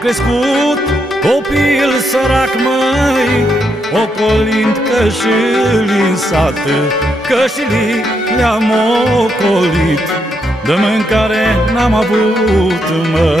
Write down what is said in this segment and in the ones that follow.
crescut copil sărac, măi Ocolind cășili în sat Cășili le-am ocolit. De mâncare n-am avut, mă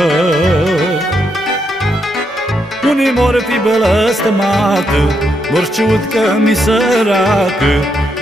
Unii mor fi bălăstămată Mor știut că mi săracă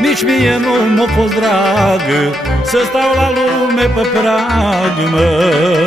Nici mie nu m-a fost dragă Să stau la lume pe prag, mă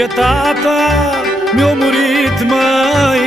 E tata, mi-a murit mai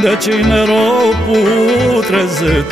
De ce noroc putrezit?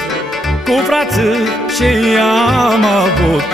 Cu frații ce am avut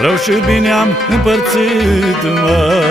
Rău și bine am împărțit, mă.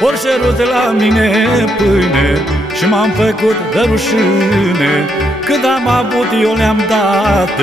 Ori șerut la mine pâine Și m-am făcut de rușine. Când am avut eu le-am dat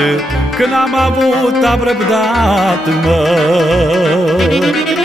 Când am avut am răbdat, mă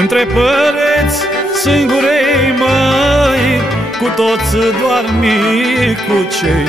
Între păreți singurei măi Cu toți doar micucei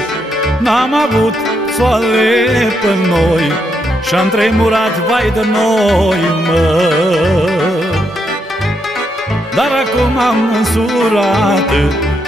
N-am avut soare pe noi Și-am tremurat vai de noi, mă Dar acum am însurat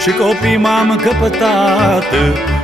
Și copii m-am căpătat.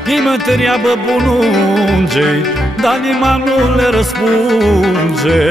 Ei mă întreabă bunungei Dar nimeni nu le răspunge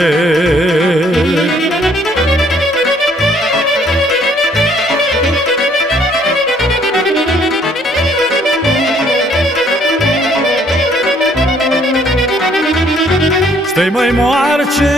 Stai mai moarce,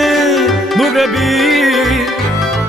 nu grăbi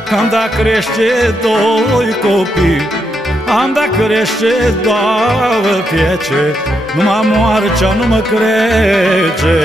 Cam da crește doi copii. Am da crește două fiece Numai moarcea nu mă crege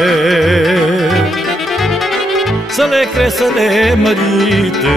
Să le cresc, să le mărite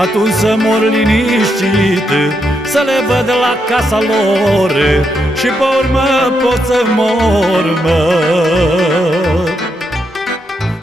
Atunci să mor liniștit. Să le văd la casa lor Și pe urmă pot să mor, mă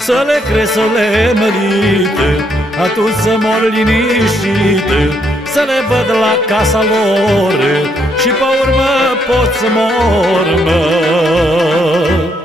să le crezi, să le mărite Atunci să mor liniștit Să le văd la casa lor Și pe urmă pot să mor, mă